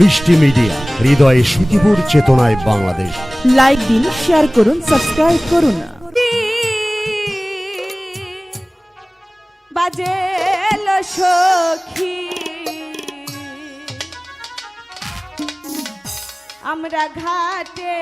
মিষ্টি মিডিয়া হৃদয়ে সুতিপুর চেতনায় বাংলাদেশ। লাইক দিন শেয়ার করুন সাবস্ক্রাইব করুন। বাজে সখী। আমরা ঘাটে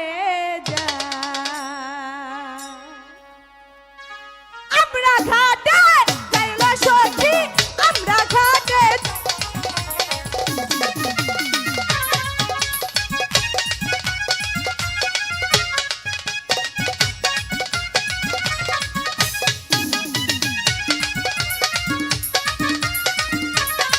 যা আমরা ঘাট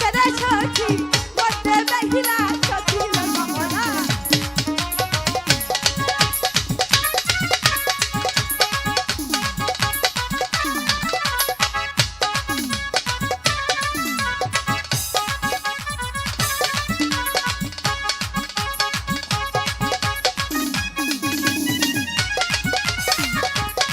সখী বটে দেখিলা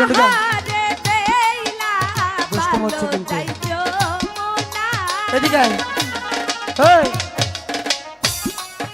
চট্টগ্রাম দুষ্টম হচ্ছে কিন্তু। এদিকে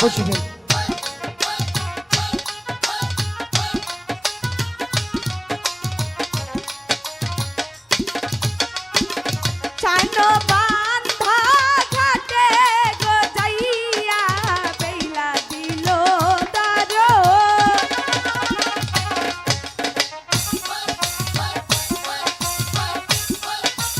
বসি কিন্তু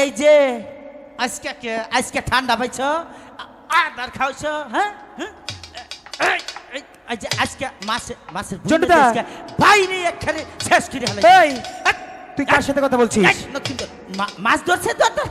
এই যে আজকে কে? আজকে ঠান্ডা পাইছ? আদার খাওছ হ্যাঁ? হ্যাঁ? আজকে জন্টুদা। আজকে। বাইরে একখানে শেষ করে হলে এই তুই কার সাথে কথা বলছিস? মাছ ধরছে তো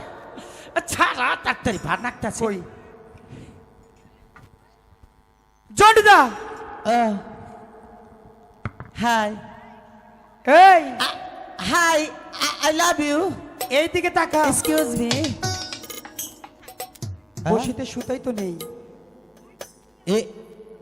ছাড়া তাড়াতাড়ি ভাত নাকতাছে। কই? জন্ডুদা হাই। এই। Hi I love you. এই দিকে তাকা এক্সকিউজ মি বসিতে সুতাই তো নেই। এ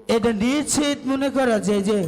এটা নিশ্চিত মনে করা যে যে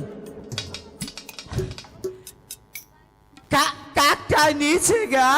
কা- কাকটাই নিচে গা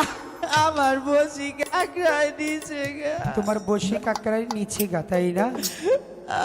আমার বসি কাকটাই নিচে গা। তোমার বসি কাকড়াই নিচে গা তাই না?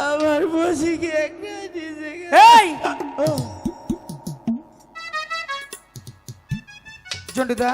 আমার বসি কাকটাই নিচে গা। এই! জন্ডুদা।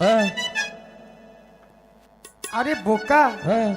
হ্যাঁ, আরে বোকা। হ্যাঁ।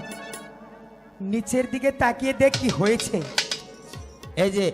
নিচের দিকে তাকিয়ে দেখ কি হয়েছে। এই যে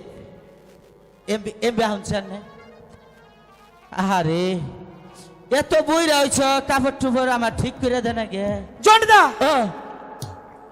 এমবি এমবি হামছেন না। আরে এত বই রয়েছ কাপড় টুপড় আমার ঠিক করে দেন গে। জন্ডুদা ও।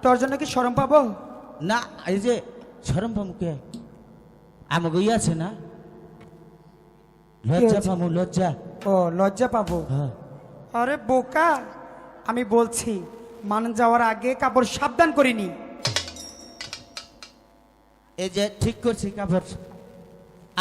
তোর জন্য কি শরম পাবো? না এই যে শরম সরম পামুকে আমাকে ই আছে না? লজ্জা? পামু লজ্জা। ও লজ্জা পাবো? হ্যাঁ। আরে বোকা আমি বলছি মান যাওয়ার আগে কাপড় সাবধান করিনি এই যে ঠিক করছি কাপড়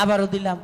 আবারও দিলাম।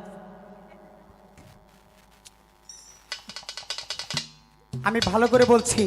আমি ভালো করে বলছি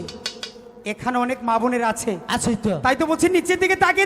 এখানে অনেক মা বোনের আছে। আছেই তো। তাই তো বলছি নিচের দিকে তাকিয়ে